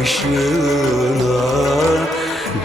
bakışına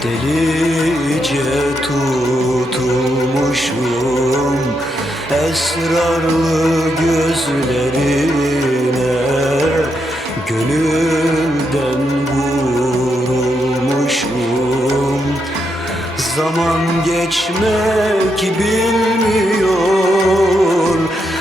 Delice tutulmuşum. Esrarlı gözlerine Gönülden vurulmuşum. Zaman geçmek bilmiyor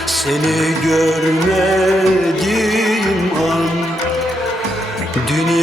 Seni görmediğim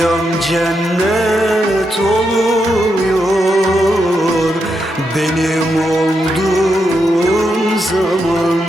Dünyam cennet oluyor. Benim olduğun zaman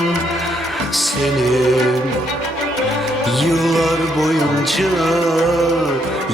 Senin Yıllar boyunca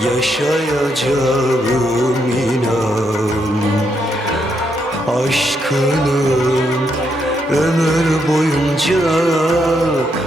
yaşayacağım inan. Aşkını ömür boyunca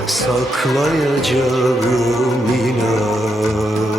saklayacağım inan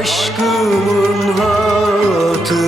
Aşkımın hatırası.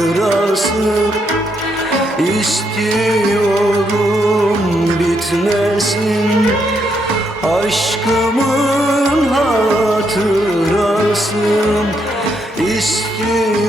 İstiyorum bitmesin. Aşkımın hatırası. İstiyorum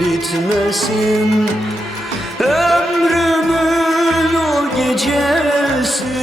bitmesin. Ömrümün o gecesi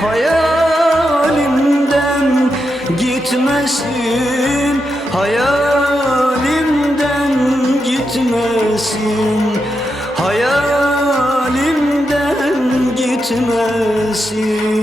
hayalimden gitmesin Hayalimden gitmesin. Hayalimden gitmesin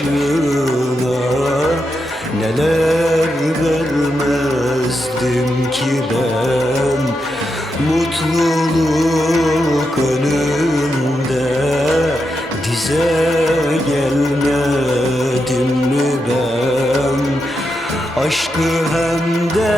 bakışına Neler vermezdim ki ben? Mutluluk önünde Dize gelmedim mi ben? Aşkı hem de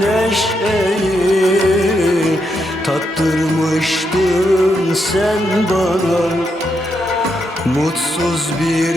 neşeyi Tattırmıştın sen bana Mutsuz bir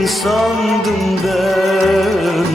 insandım ben.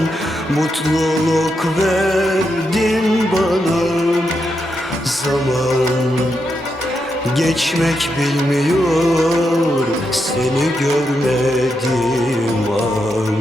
Mutluluk verdin bana. Zaman geçmek bilmiyor. Seni görmediğim an.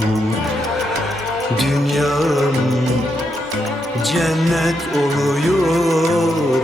Dünyam cennet oluyor.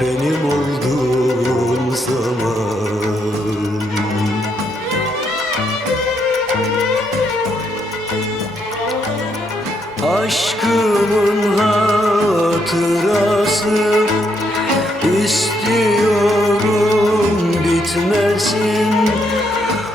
Benim olduğum Aşkımın hatırası istiyorum bitmesin.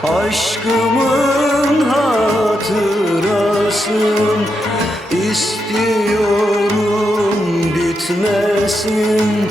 Aşkımın hatırası istiyorum bitmesin.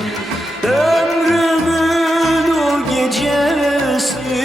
Ömrümün o gecesi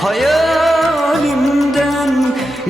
hayalimden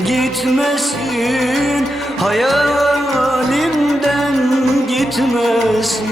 gitmesin Hayalimden gitmez.